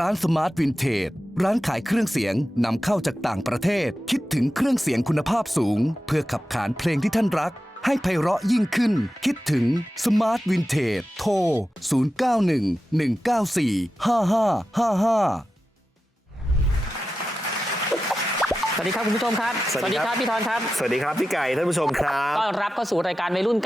ร้านสมาร์ทวินเทจร้านขายเครื่องเสียงนำเข้าจากต่างประเทศ คิดถึงเครื่องเสียงคุณภาพสูง เพื่อขับขานเพลงที่ท่านรัก ให้ไพเราะยิ่งขึ้น คิดถึงสมาร์ทวินเทจโทร 0911945555สวัสดีครับคุณผู้ชมครับ สวัสดีครับพี่ทอนครับ สวัสดีครับพี่ไก่ท่านผู้ชมครับต้อนรับเข้าสู่รายการวัยรุ่น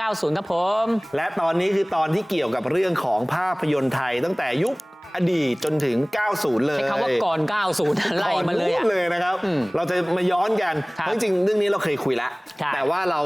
90 ครับผม และตอนนี้คือตอนที่เกี่ยวกับเรื่องของภาพยนตร์ไทยตั้งแต่ยุค อดีตจนถึง 90 เลยใช้คำว่าก่อน 90 ไล่มาเลยก่อะอนนู้นเลยนะครับ อืมเราจะมาย้อนกันครับเพราะจริงๆเรื่องนี้เราเคยคุยแล้ว ครับแต่ว่าเรา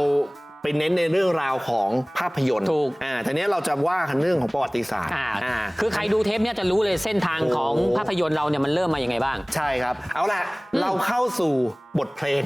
ไปเน้นในเรื่องราวของภาพยนตร์ถูก อ่าทีนี้เราจะว่ากันเรื่องของประวัติศาสตร์อ่าอ่า คือใครดูเทปเนี้ยจะรู้เลยเส้นทางโอ้ของภาพยนตร์เราเนี่ยมันเริ่มมาอย่างไงบ้าง ใช่ครับ เอาล่ะเราเข้าสู่บทเพลง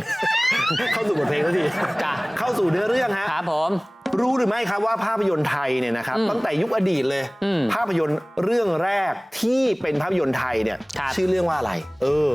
เข้าสู่บทเพลงทันทีจ้ะ เข้าสู่เนื้อเรื่องฮะ ครับผม รู้หรือไม่ครับว่าภาพยนตร์ไทยเนี่ยนะครับอืมตั้งแต่ยุคอดีตเลยอืมภาพยนตร์เรื่องแรกที่เป็นภาพยนตร์ไทยเนี่ยครับชื่อเรื่องว่าอะไร เออ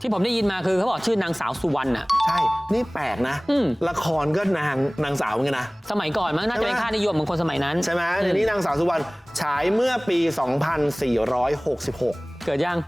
ที่ผมได้ยินมาคือเขาบอกชื่อนางสาวสุวรรณอะใช่ นี่แปลกนะอืมละครก็นางนางสาวเหมือนกันนะ สมัยก่อนมันน่าจะเป็นใช่ไหมค่านิยมของคนสมัยนั้นใช่ไหมอืเดี๋ยวนี้นางสาวสุวรรณฉายเมื่อปี 2466 เกิดยัง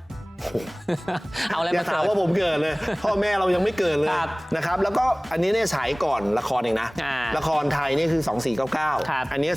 เอาอะไรอย่ามาถามเกิดว่าผมเกิดเลย พ่อแม่เรายังไม่เกิดเลยครับนะครับแล้วก็อันนี้เนี่ยฉายก่อนละครเองนะอ่าละครไทยนี่คือ 2499ครับอันนี้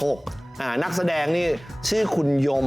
2466อ่านักแสดงนี่ชื่อคุณยม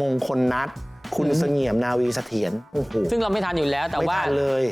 มงคลนัทคุณเสงี่ยมนาวีเสถียรโอ้โหซึ่งเราไม่ทันอยู่แล้วแต่ไม่ว่าทันเลย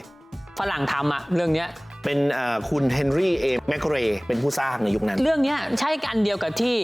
ฝรั่งทำอะเรื่องเนี้ยเป็นเอ่อคุณเฮนรี่เอแมคเรย์เป็นผู้สร้างในยุคนั้น เรื่องเนี้ยใช่กันเดียวกับที่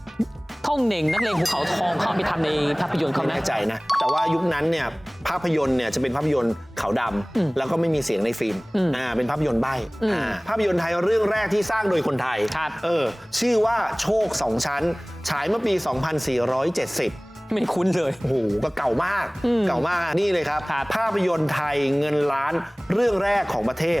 ท่องเหน่งนักเลงภูเขาทองเขาเอาไปทำในภาพยนตร์เขาไม่ไหมแน่ใจนะ แต่ว่ายุคนั้นเนี่ยภาพยนตร์เนี่ยจะเป็นภาพยนตร์ขาวดอืมำแล้วก็ไม่มีเสียงในฟิล์มอืมอ่าเป็นภาพยนตร์ใบอืมอ่าภาพยนตร์ไทยเรื่องแรกที่สร้างโดยคนไทยครับ เออชื่อว่าโชคสองชั้น ฉายเมื่อปี 2470 ไม่คุ้นเลย โอ้โหก็เก่ามาก อืมเก่ามาก นี่เลยครับ ครับ ภาพยนตร์ไทยเงินล้านเรื่องแรกของประเทศ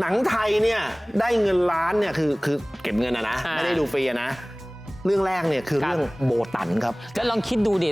หนังไทยเนี่ยได้เงินล้านเนี่ยคือคือเก็บเงินอะนะ อ่าไม่ได้ดูฟรีอะนะ เรื่องแรกเนี่ยคือครับ เรื่องโบตันครับ แล้วลองคิดดูดิ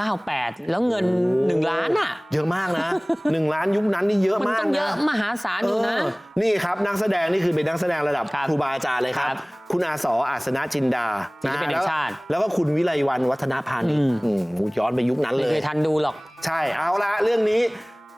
2498 แล้วเงิน 1 ล้านอะ เยอะมากนะหนึ่งล้านยุคนั้นนี่เยอะมันมากต้องเยนะอะมหาศาลอยู่นะ เออนี่ครับนักแสดงนี่คือเป็นนักแสดงระดับครับครูบาอาจารย์เลยครัครับบคุณอาสออาสนะจินดาศิลปินแห่งแล้วชาติ แล้วก็คุณวิไลวันวัฒนพานิชอืย์มอืมโหย้อนไปยุคนั้นไม่เลเคย ยทันดูหรอก ใช่เอาละเรื่องนี้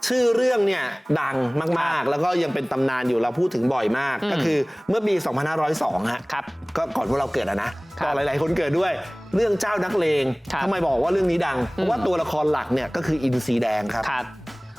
ชื่อเรื่องเนี่ยดังครัมากบๆแล้วก็ยังเป็นตำนานอยู่เราพูดถึงบ่อยมากอืมก็คือเมื่อปี 2502 ฮะครับก็ก่อนพวกเราเกิดอะนะครับก็หลาย ๆ คนเกิดด้วย เรื่องเจ้านักเลงครับทำไมบอกว่าเรื่องนี้ดัง เพราะว่าตัวละครหลักเนี่ยก็คืออินซีแดงครับครับ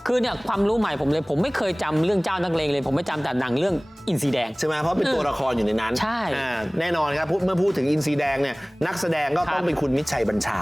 คือเนี่ยความรู้ใหม่ผมเลยผมไม่เคยจำเรื่องเจ้านักเลงเลย ผมไม่จำแต่หนังเรื่องอินซีแดงใช่ไหมเพราะเป็นอืมตัวละครอยู่ในนั้น ใช่อ่าแน่นอนครับพูดเมื่อพูดถึงอินซีแดงเนี่ยนักแสดงก็ครัต้บองเป็นคุณมิตรชัยบัญชา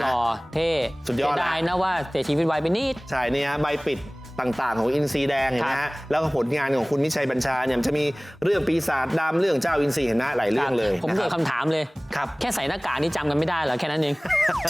หนะล่อเท่สุดยอดเสีละดายนะว่าเสียชีวิตไวไปนิด ใช่เนี่ยใบปิด ต่างๆ ของอินซีแดงเห็นไหมครัฮะบแล้วก็ผลงานของคุณมิตรชัยบัญชาเนี่ยมันจะมีเรื่องปีศาจดำเรื่องเจ้าอินซีเห็นไหมหลายเรื่องเลยผมนะคเกิรัดบคำถามเลยครับแค่ใส่หน้ากากนี่จำกันไม่ได้เหรอแค่นั้นเอง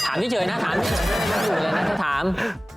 ถามเฉยๆนะถามเฉยๆไม่ได้อยู่เลยนะแค่ถาม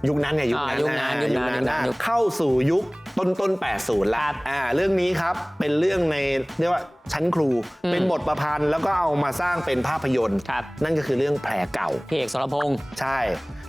ยุคนั้นเนี่ยยุคนั้นอ่ายุคนั้นอ่ายุคนั้นอ่ายุคนั้นเข้าสู่ยุคต้นต้นๆ80แล้วครับอ่าเรื่องนี้ครับเป็นเรื่องในเรียกว่าชั้นครูอืมเป็นบทประพันธ์แล้วก็เอามาสร้างเป็นภาพยนตร์ครับนั่นก็คือเรื่องแผลเก่าพี่เอกสรพงษ์ใช่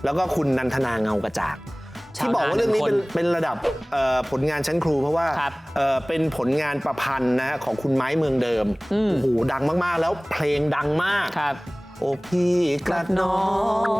แล้วก็คุณนันทนาเงากระจ่างชาว ที่บอกว่าเรื่องนี้นาหเป็นึ่นงคนเป็นระดับเอ่อผลงานชั้นครูเพราะว่าครับเอ่อเป็นผลงานประพันธ์นะของคุณไม้เมืองเดิมอืม โอ้โหดังมากๆ แล้วเพลงดังมาก ครับ โอ้พี่กลัดน้อ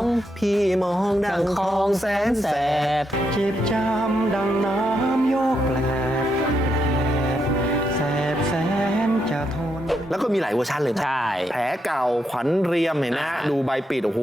ง พี่มองดังคลองแสนแสบเจ็บจำดังน้ำโยกแปลบแสบแสนจะทน แล้วก็มีหลายเวอร์ชันเลยนะใช่แผลเก่าขวัญเรียมเห็นนะอ่า ดูใบปิดโอ้โห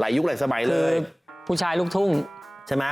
หลายยุคหลายสมัยเลคือย ผู้ชายลูกทุ่ง ใช่ไหม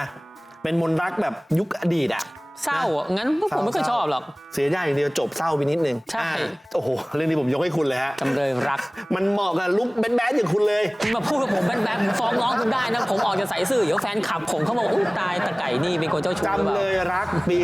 เป็นมนต์รักแบบยุคอดีตอะ เศร้าอะงั้นพวกผมไม่เคยชอบหรอก เสียดายอย่างเดียวจบเศร้าไปนิดนึงใช่ อ่าโอ้โห เรื่องนี้ผมยกให้คุณเลยฮะ จำเลยรักมันเหมาะกับลุคแบดๆอย่างคุณเลย คุณมาพูดกับผมแบนๆผมฟ้องร้องคุณได้นะ ผมออกจะใส่ซื่อเดี๋ยวแฟนขับผมเขาบอกอุ้ยตายตะไก่นี่เป็นคนเจ้าชู้หรือจำเปเลล่ายรักปี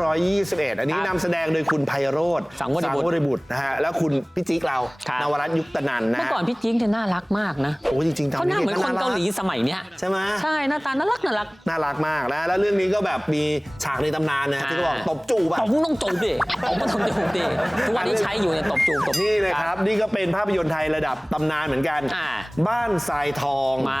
2521 อันนี้ครับนำแสดงโดยคุณไพโรธสังวรบุตรวรบุตรนะฮะ แล้วคุณพี่จิ๊กเรา ครับ นวรัตน์ยุคตนันท์นะเมื่อก่อนพี่จิ๊งจะน่ารักมากนะโอ้จริงๆตอนเขาหนี้น้าเหมือนคนรัเกาหลีสมัยเนี้ย ใช่ไหมใช่หน้าตาน่ารักน่ารัก น่ารักมากนะ แล้วเรื่องนี้ก็แบบมีฉากในตำนานนะที่เขาบอกอ่าตบจูบอะ ตบมึงต้องจูบดิตบมึงต้องจูบดิทุกวันนี้ใช้อยู่เนี่ยตบจูบตบ นี่เลยครับ นี่ก็เป็นภาพยนตร์ไทยระดับตำนานเหมือนกัน อ่า บ้านทรายทองมา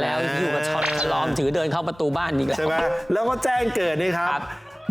แล้วอยู่กับช็อตฉลอมถือเดินเข้าประตูบ้านนี่แหละใช่ไหมแล้วก็แจ้งเกิดนี่ครับ ครับ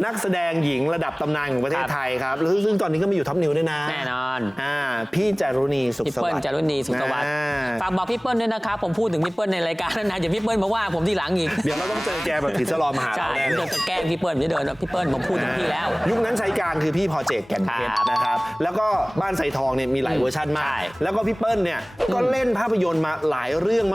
นักแสดงหญิงระดับตำนานของประเทศครับไทยครับแล้วซึ่งตอนนี้ก็มาอยู่ท็อปนิวด้วยนะแน่นอนอ่าพี่จารุณีสุขพี่สเปิ้วัลสดิ์จารุณีสุขสวัสดิ์อ่าฝากบอกพี่เปิ้ลด้วยนะครับผมพูดถึงพี่เปิ้ลในรายการแล้วนะอย่าพี่เปิ้ลมาว่าผมทีหลังอีกเดี๋ยวเราต้องเจอแกแบบผิดสลอมหาใช่เราแน่ผมเลจะยจะแกล้งพี่เปิ้ลไม่เดินพี่เปิ้ลผมพูดถึงพี่แล้ว ยุคนั้นใช้การคือพี่พอเจกแก่นเพชรครับนะครับแล้วก็บ้านไสทองเนี่ยมีหลายอืมเวอร์ชันมาใช่กแล้วก็พี่เปิ้ลเนี่ยก็เล่นภาพยนตร์มาหลายเรื่องม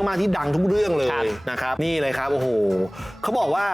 ากๆที่ดังทุกเรื่องเลยครับนะครับนี่เลยครับโอ้โหเขาบอกว่า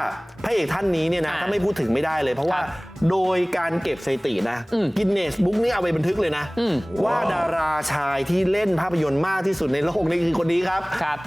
พระเอกท่านนี้เนี่ยนะอ่าถ้าไม่พูดถึงไม่ได้เลย เพราะว่าครับโดยการเก็บสถิตินะอืมกินเนสบุ๊กนี่เอาไปบันทึกเลยนะอืมว่าดาราชายที่เล่นภาพยนตร์มากที่สุดในโลกนี่คือคนนี้ครับครับ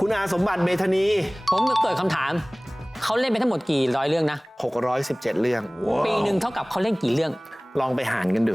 คุณอาสมบัติเบธานี ผมเกิดคำถามเขาเล่นไปทั้งหมดกี่ร้อยเรื่องนะ 617 เรื่อง ปีหนึ่งเท่ากับเขาเล่นกี่เรื่อง ลองไปหารกันดู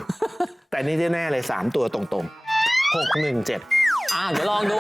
แต่นี่แน่ๆเลย 3 ตัวตรงๆ 617 อ้าวเดี๋ยวลองดู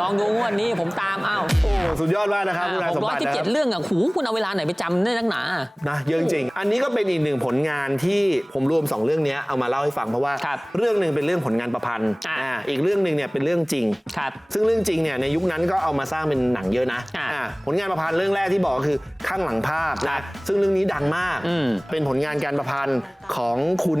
ลองดูงวดนี้ผมตามอ้าวโอ้สุดยอดมากนะครับคุณอาหสกมร้อยบัติที่นะคเจ็รัดบเรื่องอะหูคุณเอาเวลาไหนไปจำได้นักหนา นะเยอะจริงๆอันนี้ก็เป็นอีกหนึ่งผลงานที่ผมรวม2เรื่องนี้เอามาเล่าให้ฟังเพราะว่าครับเรื่องหนึ่งเป็นเรื่องผลงานประพันธ์อะ อ่าอีกเรื่องหนึ่งเนี่ยเป็นเรื่องจริง ครับ ซึ่งเรื่องจริงเนี่ยในยุคนั้นก็เอามาสร้างเป็นหนังเยอะนะอะอ่าผลงานประพันธ์เรื่องแรกที่บอกก็คือข้างหลังภาพครันะบซึ่งเรื่องนี้ดังมาก อืมเป็นผลงานการประพันธ์ของคุณ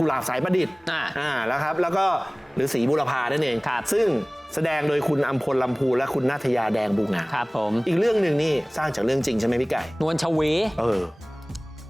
กุหลาบสายประดิษฐ์อะอ่าแล้วครับแล้วก็ หรือศรีบุรพานั่นเอง ครับซึ่งแสดงโดยคุณอัมพลลำพูและคุณนาทยาแดงบูงามครับผม อีกเรื่องหนึ่งนี่สร้างจากเรื่องจริงใช่ไหมพี่ไก่ นวลชเวเออ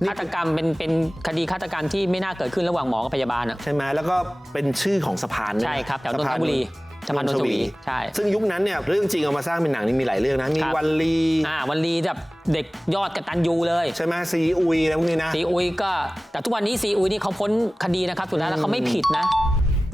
นี่ฆาตกรรมเป็นเป็นคดีฆาตกรรมที่ไม่น่าเกิดขึ้นระหว่างหมอกับพยาบาลอะ ใช่ไหมแล้วก็เป็นชื่อของสะพานด้วยนะใช่ครับแถวนนทสะพาบุรีสะพานนนทบุรีใช่ ซึ่งยุคนั้นเนี่ยเรื่องจริงเอามาสร้างเป็นหนังนี่มีหลายเรื่องนะ มีครับ วันลีอ่าวันลีแบบเด็กยอดกตันยูเลยใช่ไหมซีอุยอะไรพวกนี้นะ ซีอุยก็แต่ทุกวันนี้ซีอุยนี่เขาพ้นคดีนะครับสุดท้ายแล้วเขาไม่ผิดนะ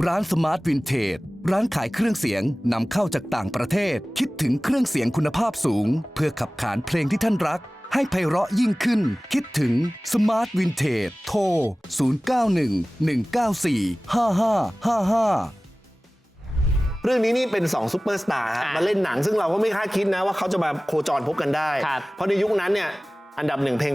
ร้านสมาร์ทวินเทจร้านขายเครื่องเสียงนำเข้าจากต่างประเทศ คิดถึงเครื่องเสียงคุณภาพสูง เพื่อขับขานเพลงที่ท่านรัก ให้ไพเราะยิ่งขึ้น คิดถึงสมาร์ทวินเทจโทร 0911945555เรื่องนี้นี่เป็น2ซูเปอร์สตาร์ฮะอะมาเล่นหนังซึ่งเราก็ไม่คาดคิดนะว่าเขาจะมาโคจรพบกันได้ครับเพราะในยุคนั้นเนี่ย อันดับหนึ่งเพลง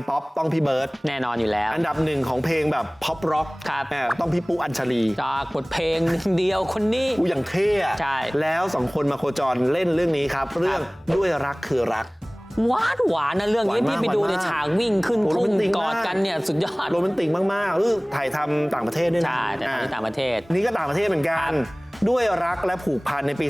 ป๊อปต้องพี่เบิร์ตแน่นอนอยู่แล้ว อันดับหนึ่งของเพลงแบบพ็อปร็อกครับต้องพี่ปุ๊อัญชลีจากบทเพลงเดียวคนนี้กูอย่างเท่อะใช่แล้วสองคนมาโคจรเล่นเรื่องนี้ครับ เรื่องด้วยรักคือรักหวานหวานนะเรื่องนี้หวานมากพี่ไปดูหวานในมากฉากวิ่งขึ้นโอ้โรทุ่แมงนติกกอดมากกันเนี่ยสุดยอดโรแมนติกมากๆเออถ่ายทำต่างประเทศด้วยนะใช่แต่ตอนนี้อ่ต่างประเทศ นี่ก็ต่างประเทศเหมือนกัน ด้วยรักและผูกพันในปี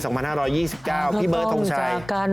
2529 พี่เบิร์ดธงชัย จากกัน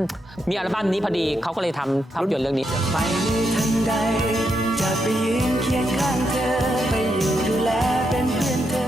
มีอัลบั้มนี้พอดีเขาก็เลยทำภาพยนตร์เรื่องนี้ ไปในทันใด จะไปยืนเคียงข้างเธอ ไปอยู่ดูแลเป็นเพื่อนเธอ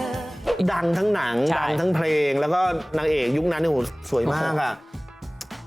ดังทั้งหนัง ใช่ดังทั้งเพลง แล้วก็นางเอกยุคนั้นเนี่ยโอ้โหสวยมากอะ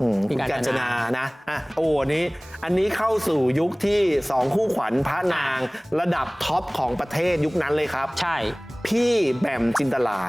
อืมพี่คุณกาญกาญจจนานานะอะโอ้อันนี้ อันนี้เข้าสู่ยุคที่2คู่ขวัญพระนาง ระดับท็อปของประเทศยุคนั้นเลยครับ ใช่ พี่แบมจินตลา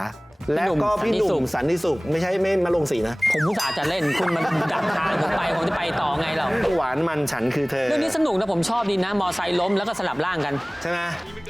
และก็พี่หนุ่มสันติสุขไม่ใช่ไม่มาลงสีนะ ผมอุตส่าห์จะเล่นคุณมันดักทางผมไปผมจะไปต่อไงเราหวานมันฉันคือเธอเรื่องนี้สนุกนะผมชอบดีนะ มอไซค์ล้มแล้วก็สลับร่างกัน ใช่ไหม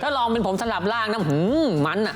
ถ้าลองเป็นผมสลับร่างนะหืมมันอะ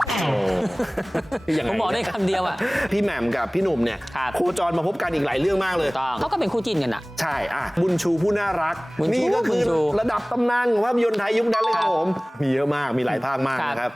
ยังไงผมบอกได้คำเดียวอะพี่แหม่มกับพี่หนุ่มเนี่ยครับโคจรมาพบกันอีกหลายเรื่องมากเลยต้องเขาก็เป็นคู่จิ้นกันอะใช่อะบุญชูผู้น่ารักบุญชูนี่ก็คือบุญชูระดับตำนานของภาพยนตร์ไทยยุคนั้นเลยครัครับบผมมีเยอะมากมีหลายภาคมากครับนะครับ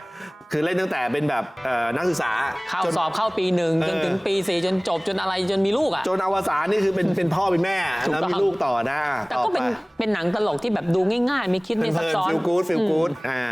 คือเล่นตั้งแต่เป็นแบบเอ่อนักศึกษาเข้าจน สอบเข้าปีหนึ่งเออจนถึงปีสี่จนจบจนอะไรจนมีลูกอะ จนอวสานนี่คือเป็นเป็นพ่อเป็นแม่ถูกแล้วต้อง มีลูกต่อนะแต่ก็เป็นเป็นหนังตลกที่แบบดูง่ายๆ ไม่คิดเพไม่ซับลินซ้อนฟิลกู๊ดฟิลกู๊ดอ่า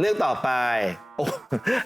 เรื่องต่อไปโอ้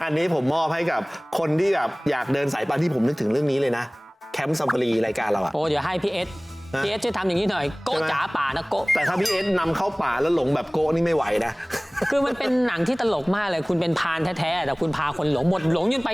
อันนี้ผมมอบให้กับคนที่แบบอยากเดินสายปานที่ผมนึกถึงเรื่องนี้เลยนะ แคมป์ซัมฟารีรายการเราอะโอ้เดี๋ยวให้พี่เอสฮะ พี่เอสช่วยทำอย่างนี้หน่อยโกะใช่ไหมจ๋าป่านะโกะแต่ถ้าพี่เอสนำเข้าป่าแล้วหลงแบบโกะนี่ไม่ไหวนะ คือมันเป็นหนังที่ตลกมากเลย คุณเป็นพรานแท้ๆแต่คุณพาคนหลงหมดหลงจนไป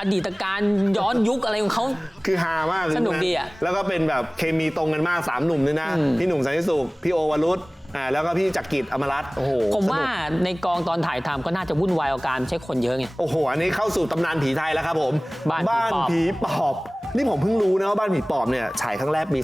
อดีตการย้อนยุคอะไรของเขา คือฮามากสนุกดีอะ แล้วก็เป็นแบบเคมีตรงกันมากสามหนุ่มด้วยนะอืมพี่หนุ่มสันติสุขพี่โอวรุษอ่าแล้วก็พี่จักริดอมรัตน์โอ้โหผมว่าสนุกในกองตอนถ่ายทำก็น่าจะวุ่นวายกับการใช้คนเยอะไง โอ้โห อันนี้เข้าสู่ตำนานผีไทยแล้วครับผม บ้านผีปอบผีปอบ นี่ผมเพิ่งรู้นะว่าบ้านผีปอบเนี่ยฉายครั้งแรกปี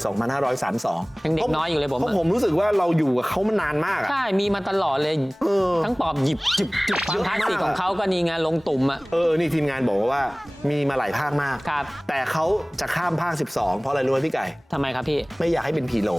2532ยังเด็กน้อยอยู่เลยผมเพอะราะผมรู้สึกว่าเราอยู่กับเขามานานมากอะ ใช่ มีมาตลอดเลย เออ ทั้งปอบหยิบจิบจิบความเยอะคมาลากสสิกของเขาก็นี่ไงลงตุ่มอะเออ นี่ทีมงานบอกว่ามีมาหลายภาคมาก ครับ แต่เขาจะข้ามภาค 12 เพราะอะไรรู้ไหมพี่ไก่ ทำไมครับพี่ ไม่อยากให้เป็นผีโหล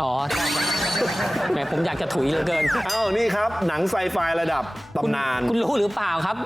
อ๋อใช่แหมผมอยากจะถุยเหลือเกินเอ้านี่ครับ หนังไซไฟระดับคุณตำนาน คุณรู้หรือเปล่าครับ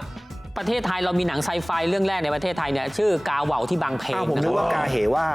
ประเทศไทยเรามีหนังไซไฟเรื่องแรกในประเทศไทยเนี่ยชื่อกาเหว่าที่บางเพลงอ้าวผมนึกว่ากาเหว่า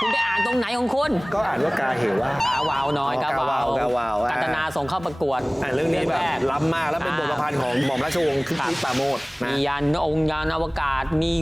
คุณไปอ่านตรงไหนของคุณก็อ่านว่ากาเหว่า กาเหวาวน้อยอ๋อกาเหวาวกาเหวาวอ่ากาตนาส่งเข้าประกวด อะเรื่องนี้แบบแรกล้ำมากแล้วเป็นบทประพันธ์ของหม่อมราชวงศ์คึกฤทธิ์ปราโมทนะมียานองค์ยานอวกาศมี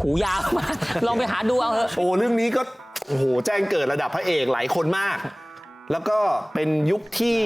หูยาวมากลองไปหาดูเอาเถอะ โอ้เรื่องนี้ก็โอ้โหแจ้งเกิดระดับพระเอกหลายคนมาก แล้วก็เป็นยุคที่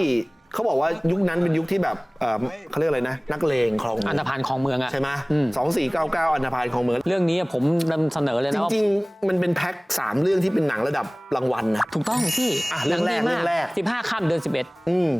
เขาบอกว่ายุคนั้นเป็นยุคที่แบบเอ่อเขาเรียกอะไรนะ นักเลงคลองอันธพาลของเมืองอะใช่ไหมอืมสองสี่เก้าเก้าอันธพาลคลองเมือง เรื่องนี้ผมนำเสนอเลยจนะว่าริง ๆ มันเป็นแพ็คสามเรื่องที่เป็นหนังระดับรางวัลนะ ถูกต้องพี่อะเรื่องแรกหนัดีมาเรื่องแรก สิบห้าค่ำเดือนสิบเอ็ดอืม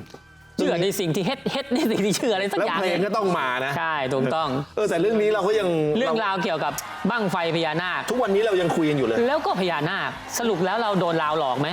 เชื่อในสิ่งที่เฮ็ดเฮ็ดในสิ่งที่เชื่ออะไรสักแล้วอย่างเพลงก็ต้องมานะ ใช่ถูกต้อง เออแต่เรื่องนี้เราก็ยังเรื่องราวเกี่ยวกับบั้งไฟพญานาค ทุกวันนี้เรายังคุยกันอยู่เลย แล้วก็พญานาคสรุปแล้วเราโดนลาวหลอกไหม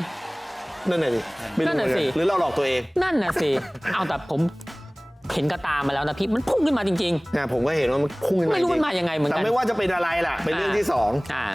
นั่นน่ะสิไม่นั่รู้นน่ะเหมือนสิกันหรือเราหลอกตัวเองนั่นน่ะสิ เอาแต่ผมเห็นกระตามาแล้วนะพี่ มันพุ่งขึ้นมาจริง นะผมก็เห็นว่ามันพุ่งขึ้นมาไม่รู้จงๆมันมายังไงเหมือนกันแต่ไม่ว่าจะเป็นอะไรล่ะเป็นเรื่องที่สองๆ อ่า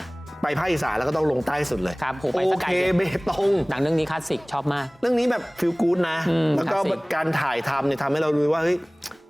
ไปภาคอีสานแล้วก็ต้องลงใต้สุดเลยครับโหไปโอสักไกลเคเลยเบตง หนังเรื่องนี้คลาสสิกชอบมาก เรื่องนี้แบบฟิลกู๊ดนะ อืมแล้วก็คลาสสิกการถ่ายทำเนี่ยทำให้เรารู้ว่าเฮ้ย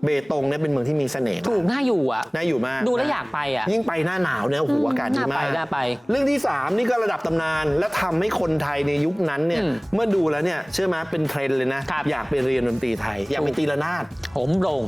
เบตงเนี่ยเป็นเมืองที่มีเสน่ห์ถูกน่าอยู่อะ น่าอยู่มากดูแล้วอยากไปอะ ยิ่งไปหน้าหนาวเนี่ยโอ้โหอากาศดีน่าไปมากน่าไป เรื่องที่ 3 นี่ก็ระดับตำนาน และทำให้คนไทยในยุคนั้นเนี่ยอืมเมื่อดูแล้วเนี่ยเชื่อไหมเป็นเทรนด์เลยนะ ครับ อยากไปเรียนดนตรีไทย อยากไปตีระนาดผมโรง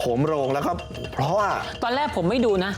โหมโรงแล้วก็เพราะว่าตอนแรกผมไม่ดูนะ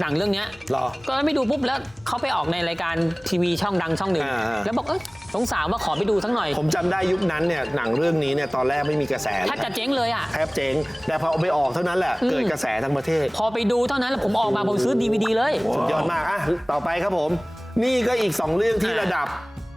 หนังเรื่องเนี้ย รอ ก็ไม่ดูปุ๊บแล้วเขาไปออกในรายการทีวีช่องดังช่องหนึ่งอ่าๆแล้วบอกเอ้ย สงสารว่าขอไปดูสักหน่อย ผมจำได้ยุคนั้นเนี่ยหนังเรื่องนี้เนี่ยตอนแรกไม่มีกระแสเลยถ้าจะเจ๊งเลยอะ แทบเจ๊งแต่พอเอาไปออกเท่านั้นแหละอืม เกิดกระแสทั้งประเทศ พอไปดูเท่านั้นแล้วผมออกมาผมซื้อดีวดีเลย สุดยอดมากอะต่อไปครับผม นี่ก็อีก 2 เรื่องที่อ่าระดับ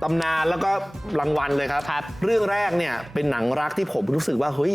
ตำนานแล้วก็รางวัลเลยครับ ครับ เรื่องแรกเนี่ยเป็นหนังรักที่ผมรู้สึกว่าเฮ้ย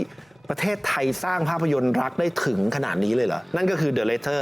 ประเทศไทยสร้างภาพยนตร์รักได้ถึงขนาดนี้เลยเหรอ นั่นก็คือ The Letter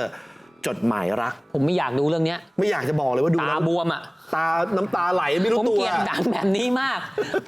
จดหมายรัก ผมไม่อยากดูเรื่องเนี้ยไม่อยากจะบอกเลยว่าดูตาแล้วบวมอะ ตาน้ำตาไหลไม่รู้ผมตัวเกลียดหนังแบบนี้มาก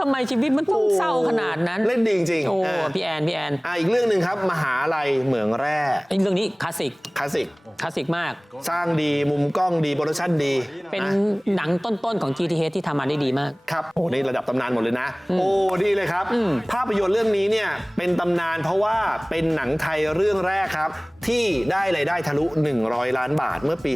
ทำไมชีวิตมันต้องเศร้าขนาดนั้น เล่นดีจริงๆโอ้อะพี่แอนพี่แอนอะอีกเรื่องหนึ่งครับ มหาลัยเหมืองแร่ไอ้เรื่องนี้คลาสสิกคลาสสิก คลาสสิกมาก สร้างดีมุมกล้องดีโปรดักชั่นดีเป็นนะหนังต้นๆของ GTH ที่ทำมาได้ดีมาก ครับโอ้นี่ระดับตำนานหมดเลยนะ โอ้ดีเลยครับอืมภาพยนตร์เรื่องนี้เนี่ยเป็นตำนานเพราะว่าเป็นหนังไทยเรื่องแรกครับ ที่ได้รายได้ทะลุ 100 ล้านบาทเมื่อปี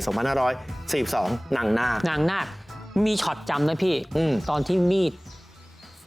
2542 หนังนาคนางนาค มีช็อตจำนะพี่ อืมตอนที่มีด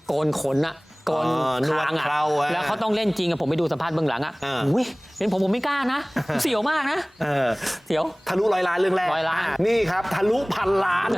โกนขนอะโกนอ๋อนวดคางอะเคราอะแล้วเขาต้องเล่นจริงอะผมไปดูสัมภาษณ์เบื้องหลังอะอ่า อุ้ยเป็นผมผมไม่กล้านะ เสียวมากนะเออ เสียว ทะลุร้อยล้านเรื่องแรกร้อยล้านะนี่ครับ ทะลุพันล้าน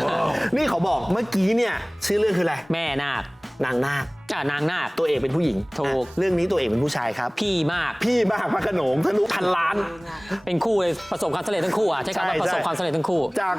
นี่เขาบอกเมื่อกี้เนี่ย ชื่อเรื่องคืออะไร แม่นาค นางนาคจ้านางนาค ตัวเอกเป็นผู้หญิงถูก อะเรื่องนี้ตัวเอกเป็นผู้ชายครับ พี่มากพี่มากพระโขนงทะลุ พันล้าน เป็นคู่เลยประสบความสำเร็จทั้งคู่อะใช้คำว่าใช่ ประสบใช่ความสำเร็จทั้งคู่ จาก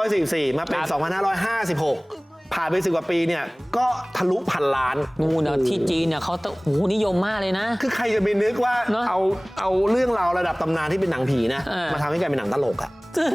2544 มาเป็น ครับ 2556 ผ่านไปสิกว่าปีเนี่ย ก็ทะลุพันล้าน นู่นนะที่จีนเนี่ยเขาตะโหนิยมมากเลยนะ คือใครจะไปนึกว่าเนอะเอาเอาเรื่องราวระดับตำนานที่เป็นหนังผีนะ เออ มาทำให้กลายเป็นหนังตลกอะ ซึ่ง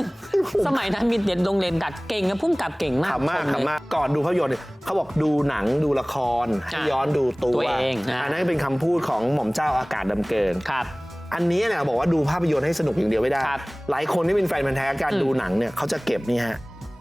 สมัยนั้นมีเด็ดโรงเรียนดัดเก่งนะพุ่มกับเก่งมากขำมากชเลย ขำมากก่อนดูภาพยนตร์เนี่ยเขาบอกดูหนังดูละครให้อะย้อนดูตัวตัวเองนะอันนั้นเป็นคำพูดของหม่อมเจ้าอากาศดำเกิน ครับ อันนี้เนี่ยบอกว่าดูภาพยนตร์ให้สนุกอย่างเดียวไม่ได้ ครับหลายคนที่เป็นแฟนพันธ์แท้การอืม ดูหนังเนี่ยเขาจะเก็บนี่ฮะ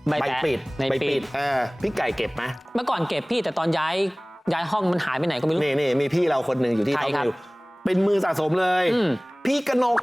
ใบแปะปิดใบปิดเออพี่ไก่เก็บไหมเมื่อก่อนเก็บพี่แต่ตอนย้ายย้ายห้องมันหายไปไหนก็ไม่รู้ นี่นี่มีพี่เราคนหนึ่งอยู่ที่ใครท็อปครับนิวเป็นมือสะสมเลย อืม พี่กนก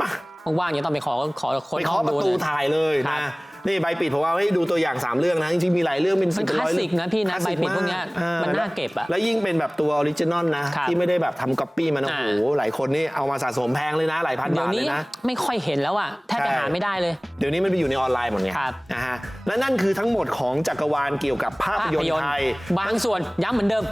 มา ว่างๆอย่าต้องไปขอขอคนไปห้เคาะองประดูตูนะถ่ายเลยครันะ บ นี่ใบปิดเพราะว่าให้ดูตัวอย่าง 3 เรื่องนะ จริงๆมีหลายเรื่องเป็นมันสิบเป็นร้อยคลาสสิกนะพี่นะคลาสสิใบปิดพวกเนี้ยาอ่มันน่าเก็บอะ แล้วยิ่งเป็นแบบตัวออริจินอลนะ ครับที่ไม่ได้แบบทำก๊อปปี้มานะอ่าโอ้โหหลายคนนี่เอามาสะสมแพงเลยนะ หลายพันเดี๋ยบาวทเลนี้ยนะ ไม่ค่อยเห็นแล้วอะแทบจะใช่ หาไม่ได้เลย เดี๋ยวนี้มันไปอยู่ในออนไลน์หมดไงครับ นะฮะและนั่นคือทั้งหมดของจักรวาลเกี่ยวกับภาพยนตร์ไทย บางส่วนย้ำเหมือนเดิม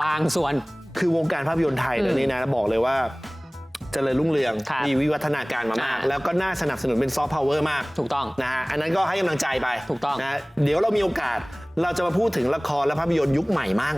บางส่วน คือวงการภาพยนตร์ไทยอืมเดี๋ยวนี้นะบอกเลยว่า เจริญรุ่งเรือง ครับมีวิวัฒนาการมามาก อ่าแล้วก็น่าสนับสนุนเป็นซอฟต์พาวเวอร์มากถูกต้องนะฮะอันนั้นก็ให้กำลังใจไปถูกต้อง นะฮะเดี๋ยวเรามีโอกาสเราจะมาพูดถึงละครและภาพยนตร์ยุคใหม่มั่ง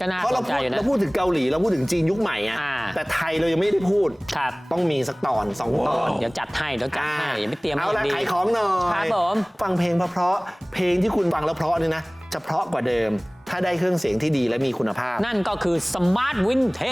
ก็น่าเพราะสเรานใจพูดอยู่นะ เราพูดถึงเกาหลีเราพูดถึงจีนยุคใหม่อะอ่า แต่ไทยเรายังไม่ได้พูด ครับ ต้องมีสักตอนสองตอนเดี๋ยวจัดให้เดี๋ยวจัดให้อย่าไปเตรียมเอาให้ละดี ขายของหน่อยครับผม ฟังเพลงเพราะๆเพลงที่คุณฟังแล้วเพราะเนี่ยนะ จะเพราะกว่าเดิม ถ้าได้เครื่องเสียงที่ดีและมีคุณภาพ นั่นก็คือสมาร์ทวินเท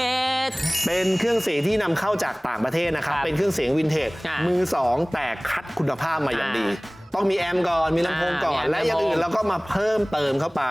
จเป็นเครื่องเสียงที่นำเข้าจากต่างประเทศนะครับ ครับเป็นเครื่องเสียงวินเทจอ่ามืมือสองแต่คัดคุณภาพมาอย่างดีต้องมีแอมป์ก่อนมีลำโพงก่อน อ่ามีแอมป์และอย่างอื่นลำโพงเราก็มาเพิ่มเติมเข้าไป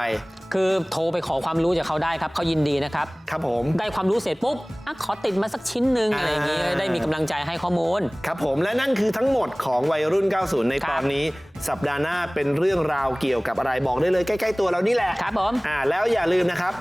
คือโทรไปขอความรู้จากเขาได้ครับเขายินดีนะครับ ครับผม ได้ความรู้เสร็จปุ๊บอะขอติดมาสักชิ้นหนึ่งอ่าอะไรอย่างงี้ได้มีกำลังใจให้ข้อมูล ครับผมและนั่นคือทั้งหมดของวัยรุ่น 90 ในครับตอนนี้ สัปดาห์หน้าเป็นเรื่องราวเกี่ยวกับอะไรบอกได้เลยใกล้ๆตัวเรานี่แหละครับผม อ่าแล้วอย่าลืมนะครับ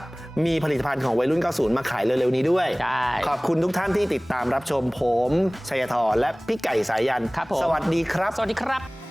มีผลิตภัณฑ์ของวัยรุ่น 90 มาขายเร็วๆนี้ด้วย ใช่ขอบคุณทุกท่านที่ติดตามรับชมผมชัยธรและพี่ไก่สายัน ครับผม สวัสดีครับ สวัสดีครับ